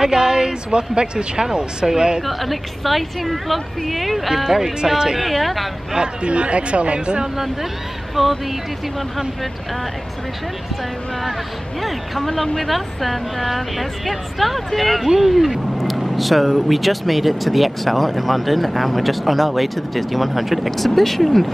Hi guys, welcome back to the channel. So We've uh, got an exciting vlog for you. Um, very we exciting. are here at the uh, Excel London. Excel London for the Disney 100 uh, exhibition. So uh, yeah, come along with us and uh, let's get started. Woo! So we just made it to the Excel in London and we're just on our way to the Disney 100 exhibition.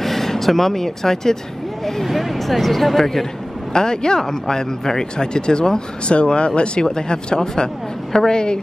So mummy, excited? Yeah, very excited. How about Very you? Uh, yeah, I'm, I'm very excited as well. So uh, let's see what they have to offer. Hooray!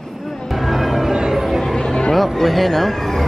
Well, we're here now.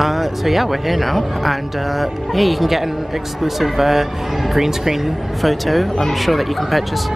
Uh, so yeah, we're here now, and uh, yeah, you can get an exclusive uh, green screen photo. I'm sure that you can purchase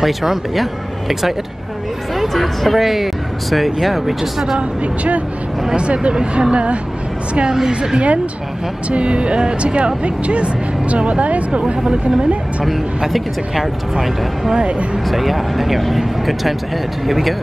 later on. But yeah, excited! Very excited. Hooray! So yeah, we just Had our picture. And They said that we can uh, scan these at the end Uh-huh. to uh, to get our pictures. I Don't know what that is, but we'll have a look in a minute. um, I think it's a character finder. Right. So yeah, anyway, good times ahead. Here we go.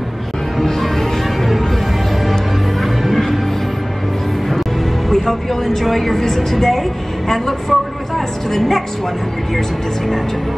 We hope you'll enjoy your visit today and look forward with us to the next 100 years of Disney Magic. In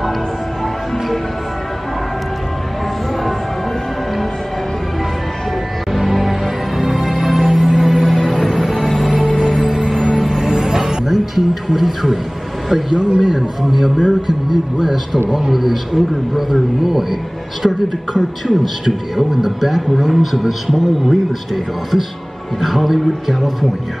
1923, a young man from the American Midwest, along with his older brother Roy, started a cartoon studio in the back rooms of a small real estate office in Hollywood, California.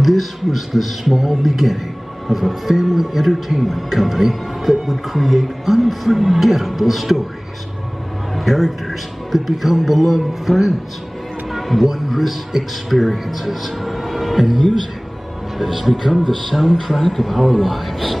This was the small beginning of a family entertainment company that would create unforgettable stories. Characters that become beloved friends, wondrous experiences, and music that has become the soundtrack of our lives.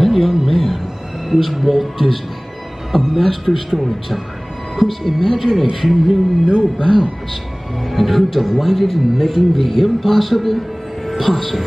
That young man was Walt Disney, a master storyteller whose imagination knew no bounds and who delighted in making the impossible possible.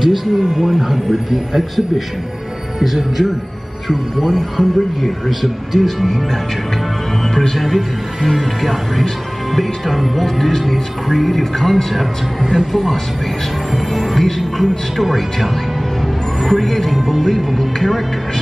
Disney 100, the exhibition, is a journey through 100 years of Disney magic, presented in themed galleries based on Walt Disney's creative concepts and philosophies. These include storytelling, creating believable characters,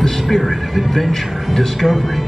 the spirit of adventure and discovery,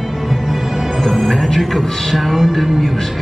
the magic of sound and music,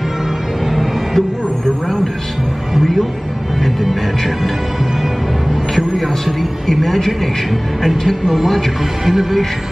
the world around us, real and imagined, curiosity, imagination, and technological innovation,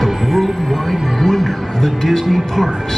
the worldwide wonder of the Disney parks,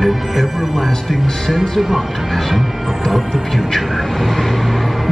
and an everlasting sense of optimism about the future.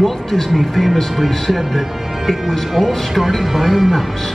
Walt Disney famously said that it was all started by a mouse,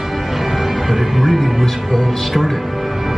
but it really was all started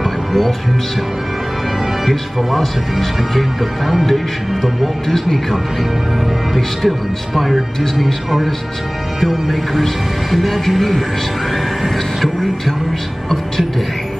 by Walt himself. His philosophies became the foundation of the Walt Disney Company. They still inspire Disney's artists, filmmakers, Imagineers, and the storytellers of today.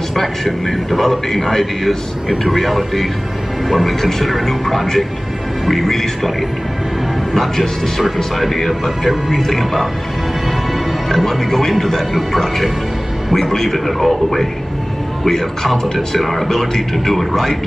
Satisfaction in developing ideas into reality when we consider a new project, we really study it. Not just the surface idea, but everything about it. And when we go into that new project, we believe in it all the way. We have confidence in our ability to do it right,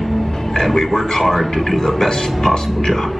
and we work hard to do the best possible job.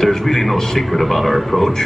There's really no secret about our approach.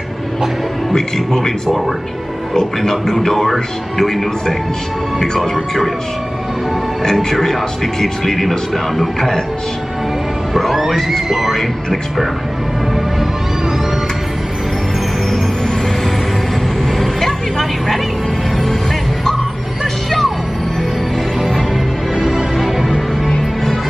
We keep moving forward, opening up new doors, doing new things, because we're curious. And curiosity keeps leading us down new paths. We're always exploring and experimenting. Everybody ready?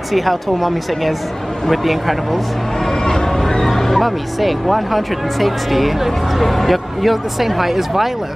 let's see how tall Mummy Singh is with the Incredibles. Mummy Singh, 160. You're, you're the same height as Violet.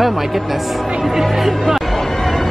Oh my goodness.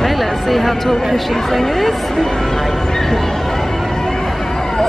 Okay, let's see how tall Cushion Singh is.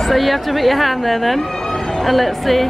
So you have to put your hand there then, and let's see.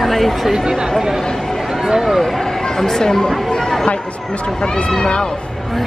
180. I'm same height as Mr. Incredible's mouth. Look,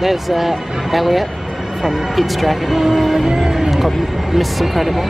there's uh, Elliot from Pete's Dragon. Got Mrs. Incredible.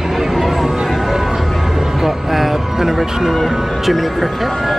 Got uh, an original Jiminy Cricket.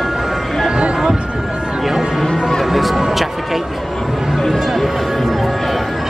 Cake.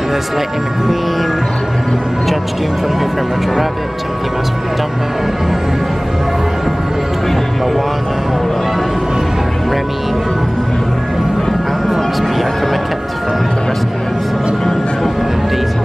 There's Lightning McQueen, Judge Doom from Who Framed Roger Rabbit, Timothy Mouse from Dumbo, Moana, Remy, ah, it's Bianca Maquette from The Rescuers, and Daisy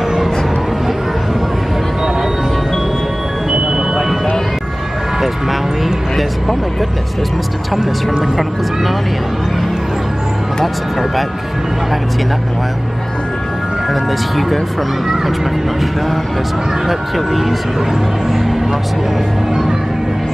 Duck. There's Maui. There's oh my goodness. There's Mr. Tumnus from the Chronicles of Narnia. Well, that's a throwback. I haven't seen that in a while. And then there's Hugo from of Notre. There's Hercules, Russell,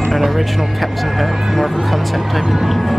an original Captain Hook, more of a concept, I believe.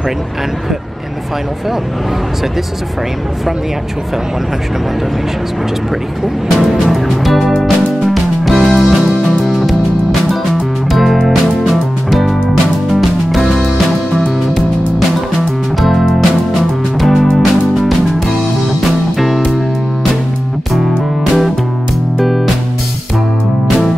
Print and put in the final film. So this is a frame from the actual film 101 Dalmatians, which is pretty cool.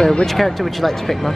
So which character would you like to pick, Mum?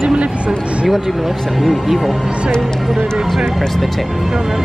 Do Maleficent. You want to do Maleficent? Ooh, evil. So what do I do? Press the tick. Go on then.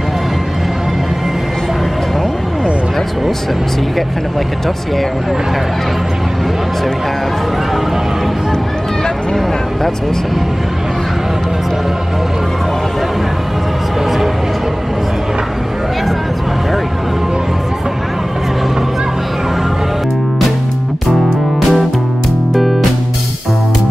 Oh, that's awesome. So you get kind of like a dossier on the character. So we have. Oh, that's awesome.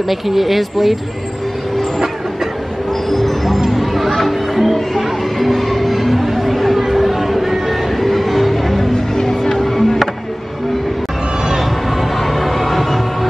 It making your ears bleed?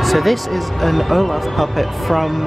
So this is an Olaf puppet from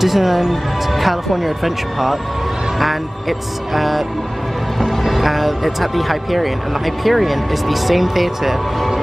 Disneyland California Adventure Park, and it's uh, uh, it's at the Hyperion, and the Hyperion is the same theatre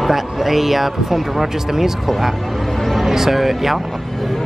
that they uh, performed Rogers the Musical at. So yeah.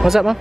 What's that, Mum?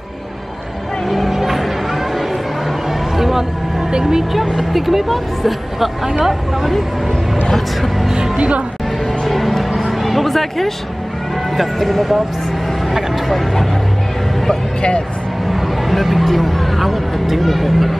You want thingammy jump? Thingammy bobs? I got. What? You got. What was that, Kish? You got thingamabobs? I got 20. But who cares? No big deal. I want the Dingle Company.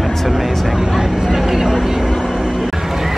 That's amazing.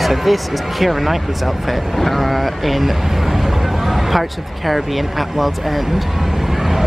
So this is Keira Knightley's outfit uh, in Pirates of the Caribbean at World's End.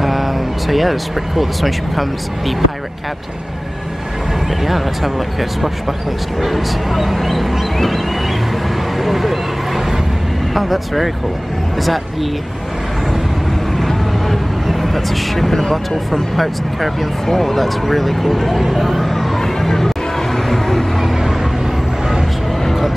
Um, so yeah, it's pretty cool. This one she becomes the pirate captain. But yeah, let's have a look at swashbuckling stories. Oh, that's very cool. Is that the... That's a ship in a bottle from Pirates of the Caribbean 4. That's really cool.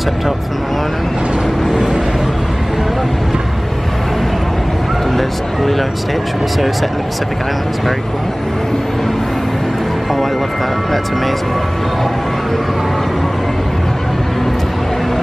Art from Moana. And there's Lilo Stitch, also set in the Pacific Islands. Very cool. Oh, I love that. That's amazing.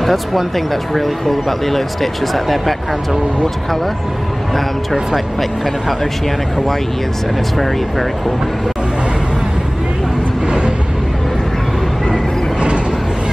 That's one thing that's really cool about Lilo and Stitch is that their backgrounds are all watercolor um, to reflect like kind of how oceanic Hawaii is, and it's very very cool.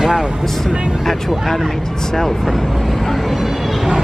Wow, this is an actual animated cel from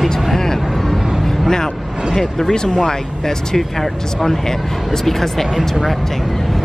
Peter Pan. Now, here, the reason why there's two characters on here is because they're interacting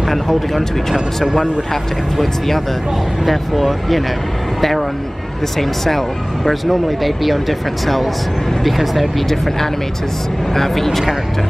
and holding on to each other, so one would have to influence the other. Therefore, you know, they're on the same cel, whereas normally they'd be on different cels because there'd be different animators uh, for each character.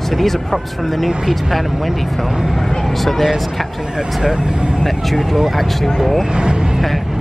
So these are props from the new Peter Pan and Wendy film. So there's Captain Hook's hook that Jude Law actually wore. Uh,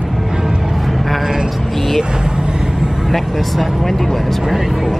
the necklace that Wendy wears. Very cool.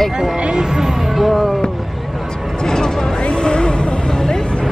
Acorn. Whoa.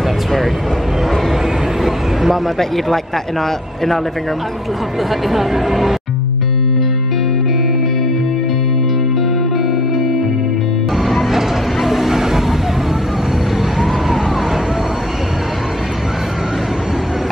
That's very cool. Mum, I bet you'd like that in our in our living room. I would love that in our living room.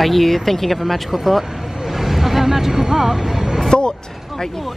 Are you thinking of a magical thought? Of a magical park. Thought. Oh, Are you- thought.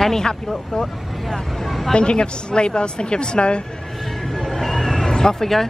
Any happy little thought? Yeah. Thinking of sleigh bells, thinking of snow. Off we go.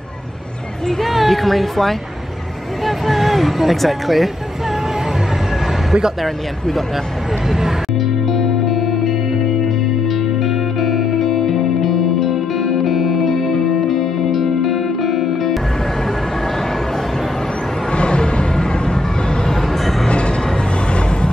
We go. You can really fly. We can fly, you can Exactly. fly, you can fly. We got there in the end. We got there.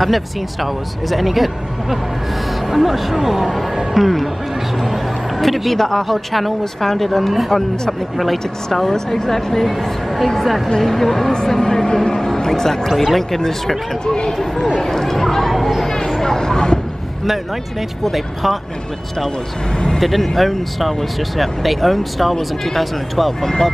I've never seen Star Wars. Is it any good? I'm not sure. Hmm. Not really sure. Could it be that our whole channel was founded on, on something related to Star Wars? Exactly. Exactly. You're awesome, Hogan. Exactly. Link in the description. 1984. No, 1984 they partnered with Star Wars. They didn't own Star Wars just yet. They owned Star Wars in 2012 when Bob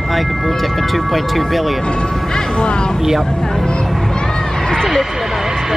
Iger bought it for 2.2 billion. Wow. Yep. Okay.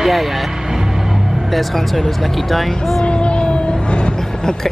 Yeah, yeah. There's Han Solo's lucky dice. Okay.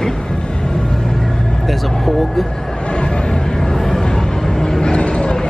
There's a Porg.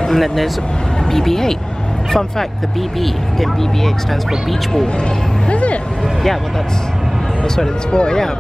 And then there's BB-8. Fun fact, the BB in BB-8 stands for beach ball. Is it? Yeah, well that's that's what it's for, yeah.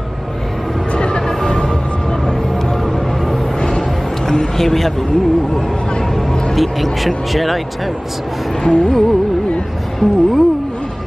And here we have ooh, the ancient Jedi totes. Ooh, ooh.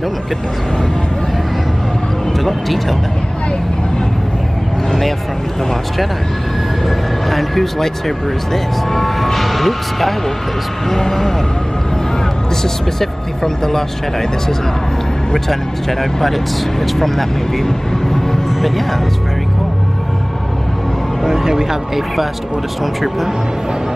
Oh my goodness. There's a lot of detail there. They are from The Last Jedi. And whose lightsaber is this? Luke Skywalker's. Wow. This is specifically from The Last Jedi. This isn't Return of the Jedi, but it's it's from that movie. But yeah, it's very cool. And here we have a First Order Stormtrooper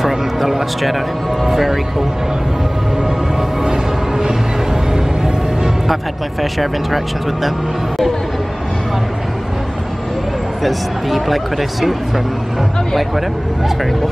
from The Last Jedi. Very cool. I've had my fair share of interactions with them. There's the Black Widow suit from Black Widow. That's very cool.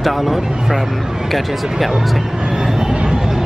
Got Star Lord from Guardians of the Galaxy.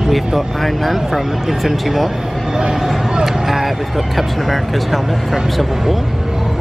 We've got Iron Man from Infinity War. Uh, we've got Captain America's helmet from Civil War,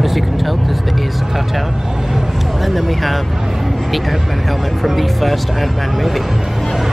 as you can tell, because are cut out. And then we have the Ant-Man helmet from the first Ant-Man movie.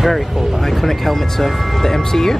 Very cool, the iconic helmets of the MCU.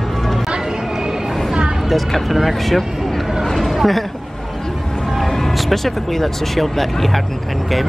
There's Captain America's shield. Specifically, that's the shield that he had in Endgame,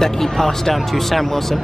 that he passed down to Sam Wilson.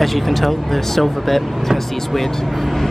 As you can tell, the silver bit has these weird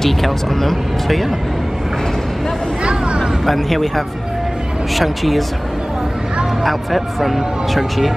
decals on them. So yeah. And here we have Shang-Chi's outfit from Shang-Chi,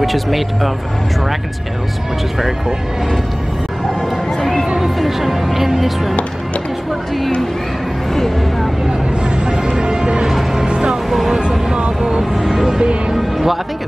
which is made of dragon scales, which is very cool. So before we finish on in this room,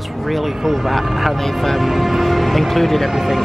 being Well, I think it's really cool that how they've um, included everything.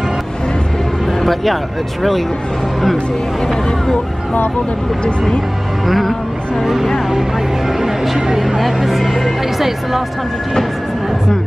But yeah, it's really. mm, you know, they bought Marvel, they bought Disney. Mhm. Um, so yeah, like you know, it should be in there because, like you say, it's the last hundred years, isn't it? mm.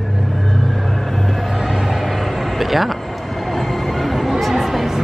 But yeah, What's in space?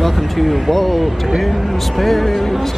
welcome to Walt in Space.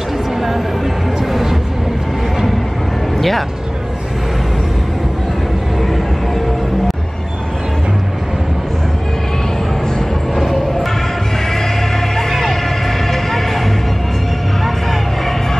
Disneyland with continuation. Yeah.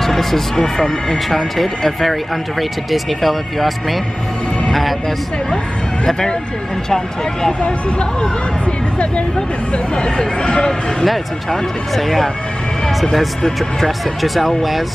So this is all from Enchanted, a very underrated Disney film if you ask me. Uh, there's a very Enchanted, yeah. Paris is like, oh, fancy, is that Mary Poppins? But it's not, it's Enchanted. No, it's Enchanted, so yeah. So there's the dr- dress that Giselle wears.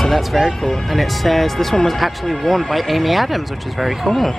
So that's very cool. And it says this one was actually worn by Amy Adams, which is very cool.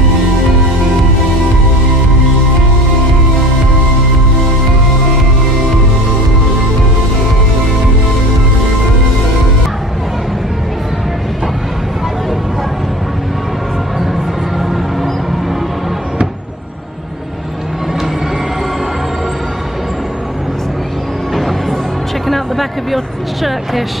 Shirt,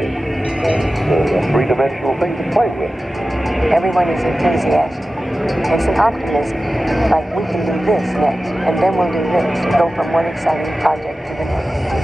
a three-dimensional thing to play with. Everyone is enthusiastic. It's an optimism. Like we can do this next, and then we'll do this. Go from one exciting project to the next.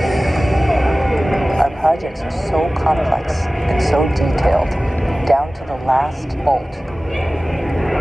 Our projects are so complex and so detailed, down to the last bolt.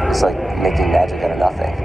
It's like making magic out of nothing.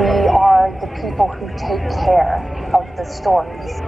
We are the people who take care of the stories.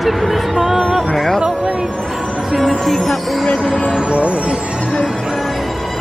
Excited for this part. Yeah. Can't wait. I've seen the teacup already. Whoa. It's so good.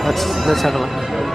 Let's let's have a look.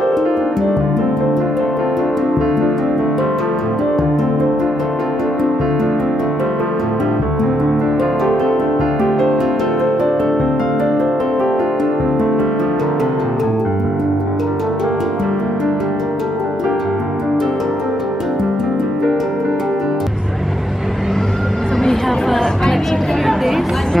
Collected a few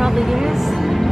um, the years.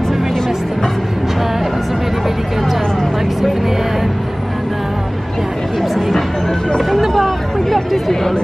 So I really missed them. Uh, it was a really, really good um, like souvenir and uh, yeah, keepsake. Bring the back, bring back Disney World.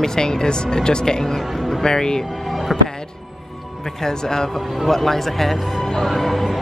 So Mummy Ting is just getting very prepared because of what lies ahead.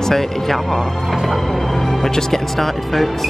So yeah, we're just getting started folks.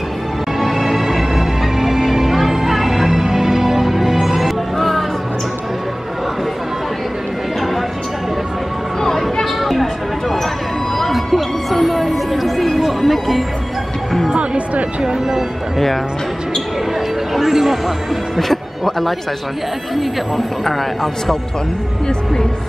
A life-size one? Yeah, can you get one for me? Alright, I'll sculpt one. Yes, please.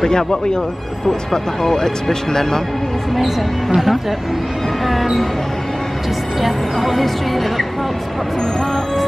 But yeah, what were your thoughts about the whole exhibition then, Mum? I think it's amazing. I loved it. Um, just yeah, the whole history. They got props, props in the parks,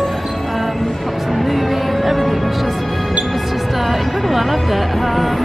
um, props in the movies. Everything was just it was just uh, incredible. I loved it. Um,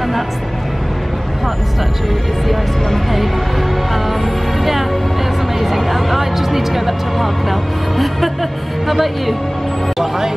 and that's part of the statue is the icing on the cake. Um, yeah, it was amazing. I, I just need to go back to the park now. How about you? Well, I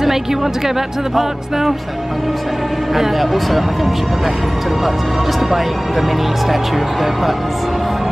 Does it make you want to go back to the parks now? 100%, 100%. And Yeah. uh, also, I think we should go back to the parks just to buy the mini statue of the parks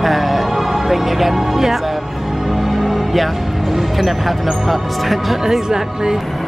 uh, thing again. Yeah. Um, yeah, we can never have enough partner statues. exactly.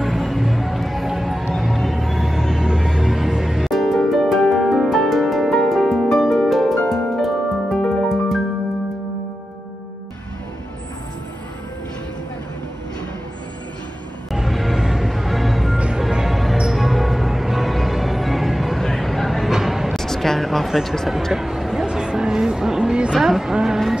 Scan our photos that we took. So I'll use that and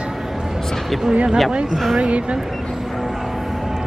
Yep. oh yeah, that Yep. way. Sorry, even.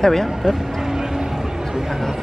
There we are, perfect. So we have...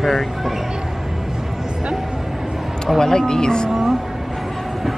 Very cool. Oh, I like these. Aw.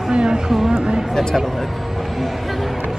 Oh yeah, cool, aren't they? Let's have a look.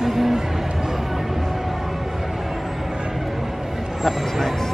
Mhm. That one's nice.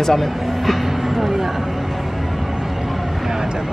Okay. There's Oh yeah. No, I don't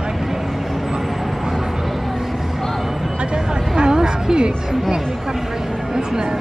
Oh, that's cute. Isn't it?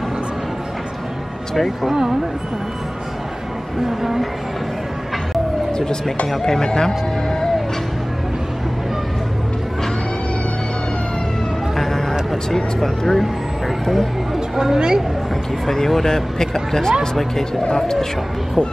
It's very cool. Oh, that's nice. Yeah, So just making our payment now. Uh, let's see, it's gone through. Very cool. Thank you for the order. Pickup desk is located after the shop. Cool.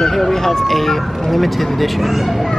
So here we have a limited edition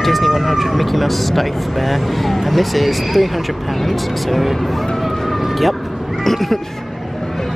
Disney 100 Mickey Mouse Steiff Bear, and this is £300. So, yep.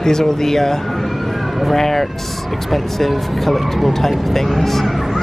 These are all the uh, rare, expensive, collectible type things.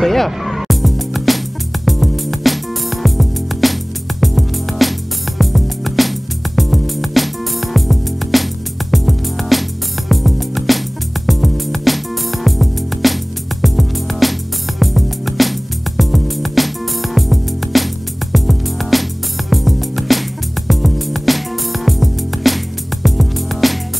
So yeah.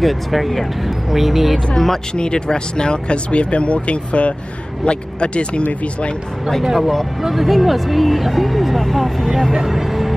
Killed it's very good. We need much needed rest now because we have been walking for like a Disney movie's length, like a lot. Well, the thing was, we I think it was about half eleven.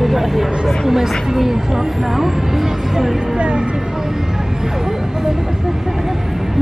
We got here. It's almost three o'clock now. So, um,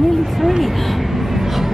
nearly three.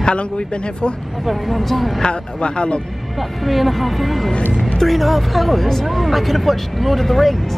How long have we been here for? A very long time. How, well, how long? About three and a half hours. Three and a half hours? I could have watched Lord of the Rings.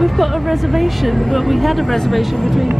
We've got a reservation. Well, we had a reservation between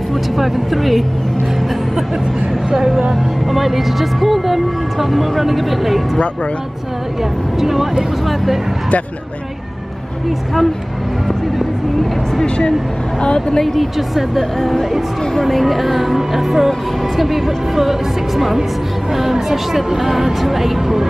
2.45 and 3. so uh, I might need to just call them and tell them we're running a bit late. Rut row. But uh, yeah, do you know what? It was worth it. Definitely. Great. Please come see the Disney exhibition. Uh, the lady just said that uh, it's still running um, uh, for, it's going to be for six months. Um, so she said uh, till April.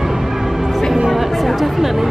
So, uh, so definitely.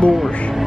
Borscht.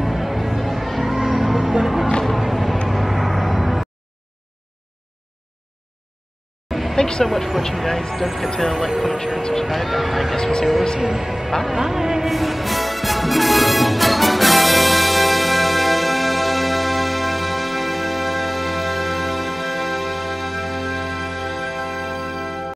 Watching guys. Don't forget to like, comment, share and subscribe and I guess we'll see you soon. Bye!